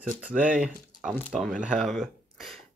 So today Anton will have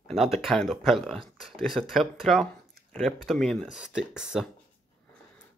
another kind of pellet. This is Tetra Reptomin Sticks.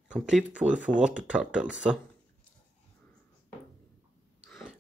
Complete food for water turtles.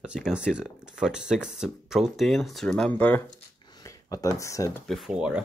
As you can see, 36 protein. So remember what I said before.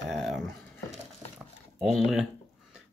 Um, only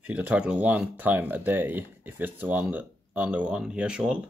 feed a turtle one time a day if it's one under one years old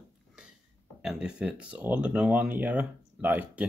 and if it's older than one year like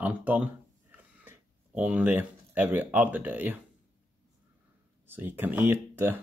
Anton only every other day. So he can eat uh,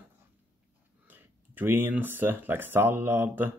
greens uh, like salad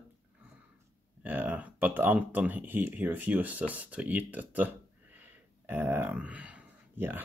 uh, but Anton he, he refuses to eat it. Um, yeah.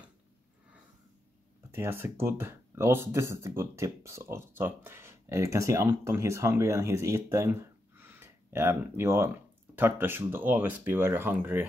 But he has a good also this is the good tips also. Uh, you can see Anton he's hungry and he's eating. Um, your turtle should always be very hungry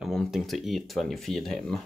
and wanting to eat when you feed him.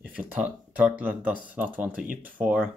If your turtle does not want to eat for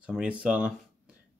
some reason,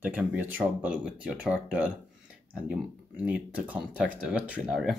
there can be a trouble with your turtle and you need to contact the veterinary.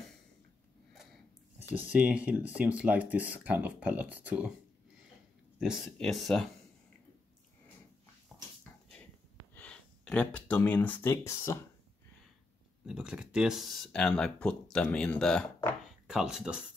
As you see, he seems like this kind of pellet too. This is a Reptomin sticks look like this and I put them in the calcidus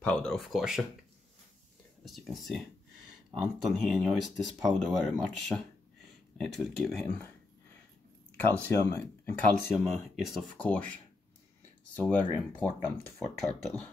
powder of course. As you can see Anton he enjoys this powder very much. It will give him calcium. And calcium is of course so very important for turtle.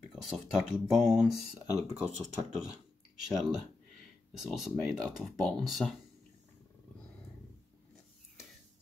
Because of turtle bones and because of turtle shell is also made out of bones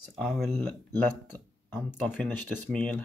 so I will let Anton finish this meal,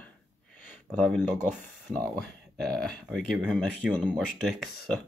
but I will log off now. Uh, I will give him a few more sticks, uh,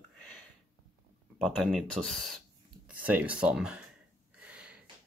but I need to save some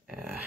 uh,